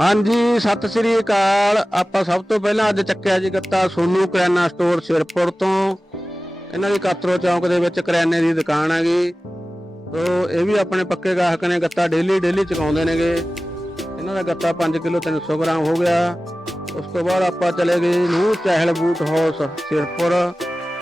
ਹਾਂਜੀ, ਸਤਿ ਸ੍ਰੀ ਅਕਾਲ। ਆਪਾਂ ਸਭ ਤੋਂ ਪਹਿਲਾਂ ਅੱਜ ਚੱਕਿਆ ਜੀ ਗੱਤਾ ਸੋਨੂ ਕਰਿਆਨਾ ਸਟੋਰ ਸਿਰਪੁਰ ਤੋਂ। ਇਹਨਾਂ ਦੀ ਕਾਤਰੋ ਚੌਂਕ ਦੇ ਵਿੱਚ ਕਰਿਆਨੇ ਦੀ ਦੁਕਾਨ ਹੈਗੀ। ਤੋ ਇਹ ਵੀ ਆਪਣੇ ਪੱਕੇ ਗਾਹਕ ਨੇ, ਗੱਤਾ ਡੇਲੀ ਡੇਲੀ ਚਕਾਉਂਦੇ ਨੇਗੇ। ਇਹਨਾਂ ਦਾ ਗੱਤਾ 5 ਕਿਲੋ 300 ਗ੍ਰਾਮ ਹੋ ਗਿਆ। ਉਸ ਤੋਂ ਬਾਅਦ ਆਪਾਂ ਚਲੇ ਗਏ ਨੂੰ ਚਹਿਲ ਬੂਟ ਹਾਊਸ ਸਿਰਪੁਰ।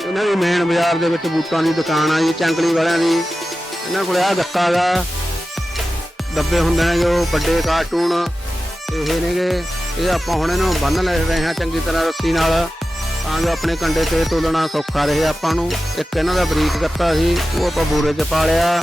ਇਹਨਾਂ ਦੀ ਮੇਨ ਬਾਜ਼ਾਰ ਦੇ ਵਿੱਚ ਬੂਟਾਂ ਦੀ ਦੁਕਾਨ ਆ ਜੀ, ਚੰਗਲੀ ਵਾਲਿਆਂ ਦੀ। ਇਹਨਾਂ ਕੋਲ ਆ ਗੱਤਾ ਗਾ ਡੱਬੇ ਹੁੰਦੇ ਨੇ ਜੋ ਵੱਡੇ ਕਾਰਟੂਨ ਇਹ ਨੇਗੇ, ਇਹ ਆਪਾਂ ਹੁਣ ਇਹਨੂੰ ਬੰਨ ਲੈ ਰਹੇ ਹਾਂ ਚੰਗੀ ਤਰ੍ਹਾਂ ਰੱਸੀ ਨਾਲ। ਤਾਂ ਜੋ ਆਪਣੇ ਕੰਡੇ ਤੇ ਤੋਲਣਾ ਸੌਖਾ ਰਹੇ ਆਪਾਂ ਨੂੰ। ਇੱਕ ਇਹਨਾਂ ਦਾ ਬਰੀਕ ਗੱਤਾ ਸੀ, ਉਹ ਆਪਾਂ ਬੂਰੇ 'ਚ ਪਾ ਲਿਆ।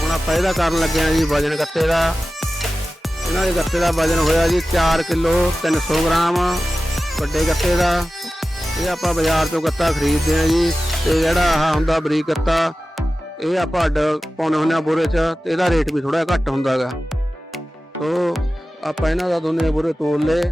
ਹੁਣ ਆਪਾਂ ਇਹਦਾ ਕਰਨ ਲੱਗੇ ਹਾਂ ਜੀ ਵਜਨ ਗੱਤੇ ਦਾ। ਇਹਨਾਂ ਦੇ ਗੱਤੇ ਦਾ ਵਜਨ ਹੋਇਆ ਜੀ 4 ਕਿਲੋ 300 ਗ੍ਰਾਮ ਵੱਡੇ ਗੱਤੇ ਦਾ। ਇਹ ਆਪਾਂ ਬਾਜ਼ਾਰ ਤੋਂ ਗੱਤਾ ਖਰੀਦਦੇ ਹਾਂ ਜੀ। ਤੇ ਜਿਹੜਾ ਆਹ ਹੁੰਦਾ ਬਰੀਕ ਗੱਤਾ, ਇਹ ਆਪਾਂ ਅੱਡ ਪਾਉਣੇ ਹੁੰਦੇ ਆ ਬੋਰੇ 'ਚ। ਤੇ ਇਹਦਾ ਰੇਟ ਵੀ ਥੋੜਾ ਘੱਟ ਹੁੰਦਾਗਾ। ਤੋ ਆਪਾਂ ਇਹਨਾਂ ਦਾ ਦੋਨੇ ਬੁਰੇ ਤੋਲ ਲਏ।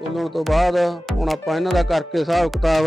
ਤੋਲਣ ਤੋਂ ਬਾਅਦ ਹੁਣ ਆਪਾਂ ਇਹਨਾਂ ਦਾ ਕਰਕੇ ਹਿਸਾਬ ਕਿਤਾਬ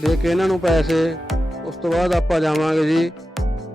ਦੇ ਕੇ ਇਹਨਾਂ ਨੂੰ ਪੈਸੇ, ਉਸ ਤੋਂ ਬਾਅਦ ਆਪਾਂ ਜਾਵਾਂਗੇ ਜੀ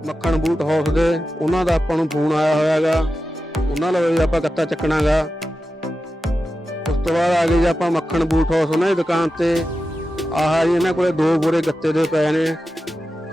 ਮੱਖਣ ਬੂਟ ਹਾਊਸ ਦੇ। ਉਹਨਾਂ ਦਾ ਆਪਾਂ ਨੂੰ ਫੋਨ ਆਇਆ ਹੋਇਆਗਾ। ਉਹਨਾਂ ਨਾਲ ਵੀ ਆਪਾਂ ਗੱਤਾ ਚੱਕਣਾਗਾ। ਉਸ ਤੋਂ ਬਾਅਦ ਆ ਗਏ ਜੀ ਆਪਾਂ ਮੱਖਣ ਬੂਟ ਹਾਊਸ ਉਹਨਾਂ ਦੀ ਦੁਕਾਨ ਤੇ। ਆਹ ਜੀ ਇਹਨਾਂ ਕੋਲੇ ਦੋ ਬੋਰੇ ਗੱਤੇ ਦੇ ਪਏ ਨੇ।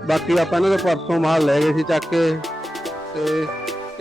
ਬਾਕੀ ਆਪਾਂ ਇਹਨਾਂ ਦੇ ਪਰਸੋਂ ਮਾਲ ਲੈ ਗਏ ਸੀ ਚੱਕ ਕੇ। ਤੇ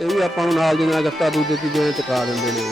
ਇਹ ਵੀ ਆਪਾਂ ਨੂੰ ਨਾਲ ਦੀ ਨਾਲ ਗੱਤਾ ਦੂਜੇ ਤੀਜੇ ਚੁਕਾ ਦਿੰਦੇ ਨੇ।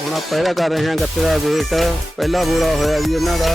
ਹੁਣ ਆਪਾਂ ਇਹਦਾ ਕਰ ਰਹੇ ਹਾਂ ਗੱਤੇ ਦਾ weight ਪਹਿਲਾ ਬੋਰਾ ਹੋਇਆ ਜੀ ਇਹਨਾਂ ਦਾ।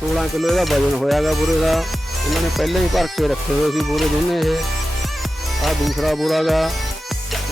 16 ਕਿਲੋ ਇਹਦਾ ਵਜਨ ਹੋਇਆਗਾ ਬੋਰੇ ਦਾ। ਇਹਨਾਂ ਨੇ ਪਹਿਲਾਂ ਹੀ ਭਰ ਕੇ ਰੱਖੇ ਹੋਏ ਸੀ ਬੋਰੇ ਦੋਨੇ ਇਹ। ਆਹ ਦੂਸਰਾ ਬੋਰਾ ਗਾ।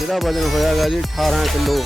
ਇਹਦਾ ਵਜਨ ਹੋਇਆਗਾ ਜੀ 18 ਕਿਲੋ।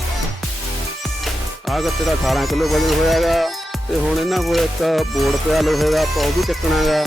ਆਹ ਗੱਤੇ ਦਾ 18 ਕਿਲੋ ਵਜਨ ਹੋਇਆਗਾ ਤੇ ਹੁਣ ਇਹਨਾਂ ਕੋਲ ਇੱਕ ਬੋਰਡ ਪਿਆ ਲੋਹੇ ਦਾ, ਆਪਾਂ ਉਹ ਵੀ ਚੱਕਣਾਗਾ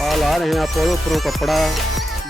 ਆ ਲਾ ਰਹੇ ਹਾਂ ਆਪਾਂ ਉਹਦੇ ਉੱਪਰੋਂ ਕੱਪੜਾ।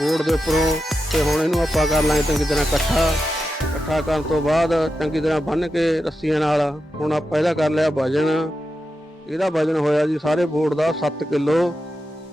ਬੋਰਡ ਦੇ ਉੱਪਰੋਂ ਤੇ ਹੁਣ ਇਹਨੂੰ ਆਪਾਂ ਕਰ ਲਾਂਗੇ ਚੰਗੀ ਤਰ੍ਹਾਂ ਇਕੱਠਾ। ਇਕੱਠਾ ਕਰਨ ਤੋਂ ਬਾਅਦ ਚੰਗੀ ਤਰ੍ਹਾਂ ਬੰਨ ਕੇ ਰੱਸੀਆਂ ਨਾਲ ਹੁਣ ਆਪਾਂ ਇਹਦਾ ਕਰ ਲਿਆ ਵਜਨ। ਇਹਦਾ ਵਜਨ ਹੋਇਆ ਜੀ ਸਾਰੇ ਬੋਰਡ ਦਾ 7 ਕਿਲੋ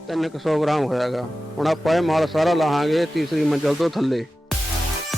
300 ਗ੍ਰਾਮ ਹੋਇਆਗਾ। ਹੁਣ ਆਪਾਂ ਇਹ ਮਾਲ ਸਾਰਾ ਲਾਹਾਂਗੇ ਤੀਸਰੀ ਮੰਜ਼ਲ ਤੋਂ ਥੱਲੇ।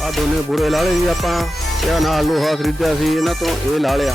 ਆ ਦੋਨੇ ਬੁਰੇ ਲਾ ਲਏ ਜੀ ਆਪਾਂ। ਇਹ ਨਾਲ ਲੋਹਾ ਖਰੀਦਿਆ ਸੀ, ਇਹਨਾਂ ਤੋਂ ਇਹ ਲਾ ਲਿਆ।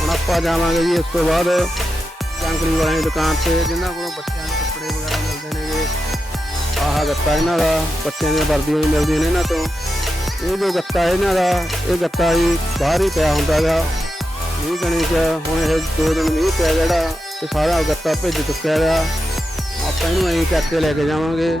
ਹੁਣ ਆਪਾਂ ਜਾਵਾਂਗੇ ਜੀ ਇਸ ਤੋਂ ਬਾਅਦ ਚੰਕਰੀ ਵਾਲਿਆਂ ਦੀ ਦੁਕਾਨ ਤੇ, ਜਿਨ੍ਹਾਂ ਕੋਲੋਂ ਬੱਚਿਆਂ ਦੇ ਕੱਪੜੇ ਵਗੈਰਾ ਮਿਲਦੇ ਨੇਗੇ। ਗੱਤਾ ਇਹਨਾਂ ਦਾ, ਬੱਚਿਆਂ ਦੀਆਂ ਵਰਦੀਆਂ ਵੀ ਮਿਲਦੀਆਂ ਨੇ ਇਹਨਾਂ ਤੋਂ। ਇਹ ਜੋ ਗੱਤਾ ਇਹਨਾਂ ਦਾ, ਇਹ ਗੱਤਾ ਹੀ ਬਾਹਰ ਹੀ ਪਿਆ ਹੁੰਦਾ ਹੁੰਦਾਗਾ ਮੀਂਹ ਕਣੀ ਚ ਹੁਣ ਇਹ ਦੋ ਦਿਨ ਮੀਂਹ ਪਿਆ ਜਿਹੜਾ ਇਹ ਸਾਰਾ ਗੱਤਾ ਭਿੱਜ ਚੁੱਕਿਆ ਗਾ। ਆਪਾਂ ਇਹਨੂੰ ਐਂ ਚੱਕ ਕੇ ਲੈ ਕੇ ਜਾਵਾਂਗੇ।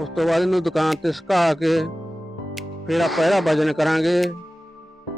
ਉਸ ਤੋਂ ਬਾਅਦ ਇਹਨੂੰ ਦੁਕਾਨ ਤੇ ਸੁਕਾ ਕੇ ਫਿਰ ਆਪਾਂ ਇਹਦਾ ਵਜਨ ਕਰਾਂਗੇ।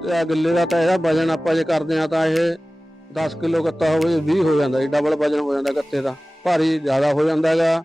ਤੇ ਆ ਗਿੱਲੇ ਦਾ ਤਾਂ ਇਹਦਾ ਵਜਨ ਆਪਾਂ ਜੇ ਕਰਦੇ ਆ ਤਾਂ ਇਹ 10 ਕਿਲੋ ਗੱਤਾ ਹੋਵੇ 20 ਹੋ ਜਾਂਦਾ ਜੀ ਡਬਲ ਵਜਨ ਹੋ ਜਾਂਦਾ ਗੱਤੇ ਦਾ। ਭਾਰੀ ਜ਼ਿਆਦਾ ਹੋ ਜਾਂਦਾ ਹੈਗਾ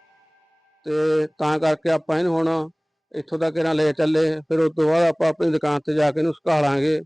ਤੇ ਤਾਂ ਕਰਕੇ ਆਪਾਂ ਇਹਨੂੰ ਹੁਣ ਇੱਥੋਂ ਤੱਕ ਇਹਨਾਂ ਲੈ ਚੱਲੇ। ਫਿਰ ਉਸ ਤੋਂ ਬਾਅਦ ਆਪਾਂ ਆਪਣੀ ਦੁਕਾਨ ਤੇ ਜਾ ਕੇ ਇਹਨੂੰ ਸੁਕਾ ਲਾਂਗੇ।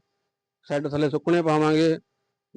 ਸੈੱਡ ਥੱਲੇ ਸੁੱਕਣੇ ਪਾਵਾਂਗੇ।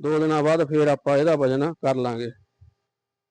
ਦੋ ਦਿਨਾਂ ਬਾਅਦ ਫਿਰ ਆਪਾਂ ਇਹਦਾ ਵਜਨ ਕਰ ਲਾਂਗੇ।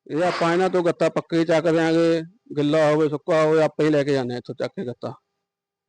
ਇਹ ਆਪਾਂ ਇਹਨਾਂ ਤੋਂ ਗੱਤਾ ਪੱਕੇ ਹੀ ਚੱਕ ਦਿਆਂਗੇ। ਗਿੱਲਾ ਹੋਵੇ, ਸੁੱਕਾ ਹੋਵੇ, ਆਪਾਂ ਹੀ ਲੈ ਕੇ ਜਾਂਦੇ ਹਾਂ ਇੱਥੋਂ ਚੱਕ ਕੇ ਗੱਤਾ।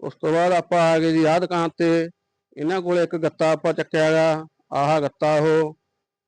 ਉਸ ਤੋਂ ਬਾਅਦ ਆਪਾਂ ਆ ਗਏ ਜੀ ਆਹ ਦੁਕਾਨ ਤੇ। ਇਹਨਾਂ ਕੋਲ ਇੱਕ ਗੱਤਾ ਆਪਾਂ ਚੱਕਿਆ ਗਾ। ਆਹ ਗੱਤਾ ਉਹ।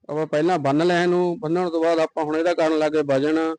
ਆਪਾਂ ਪਹਿਲਾਂ ਬੰਨ ਲਿਆ ਇਹਨੂੰ। ਬੰਨਣ ਤੋਂ ਬਾਅਦ ਆਪਾਂ ਹੁਣ ਇਹਦਾ ਕਰਨ ਲੱਗੇ ਵਜਨ।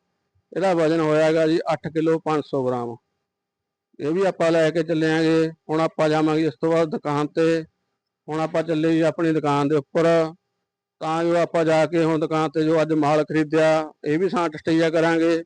ਇਹਦਾ ਵਜਨ ਹੋਇਆਗਾ ਜੀ 8 ਕਿਲੋ 500 ਗ੍ਰਾਮ। ਇਹ ਵੀ ਆਪਾਂ ਲੈ ਕੇ ਚੱਲਿਆਂਗੇ ਹੁਣ ਆਪਾਂ ਜਾਵਾਂਗੇ ਇਸ ਤੋਂ ਬਾਅਦ ਦੁਕਾਨ ਤੇ। ਹੁਣ ਆਪਾਂ ਚੱਲੇ ਜੀ ਆਪਣੀ ਦੁਕਾਨ ਦੇ ਉੱਪਰ। ਤਾਂ ਜੋ ਆਪਾਂ ਜਾ ਕੇ ਹੁਣ ਦੁਕਾਨ ਤੇ ਜੋ ਅੱਜ ਮਾਲ ਖਰੀਦਿਆ, ਇਹ ਵੀ ਸਾਂ ਟਸਟਈਆ ਕਰਾਂਗੇ।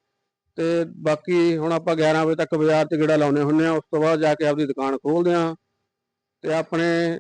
ਤੇ ਬਾਕੀ ਹੁਣ ਆਪਾਂ 11 ਵਜੇ ਤੱਕ ਬਾਜ਼ਾਰ 'ਚ ਗੇੜਾ ਲਾਉਨੇ ਹੁੰਨੇ ਆ। ਉਸ ਤੋਂ ਬਾਅਦ ਜਾ ਕੇ ਆਪਣੀ ਦੁਕਾਨ ਖੋਲਦੇ ਆ। ਤੇ ਆਪਣੇ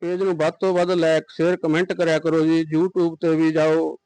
ਪੇਜ ਨੂੰ ਵੱਧ ਤੋਂ ਵੱਧ ਲਾਈਕ ਸ਼ੇਅਰ ਕਮੈਂਟ ਕਰਿਆ ਕਰੋ ਜੀ। YouTube ਤੇ ਵੀ ਜਾਓ।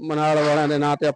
ਮਨਾਲ ਵਾਲਿਆਂ ਦੇ ਨਾਂ ਤੇ ਆਪਾਂ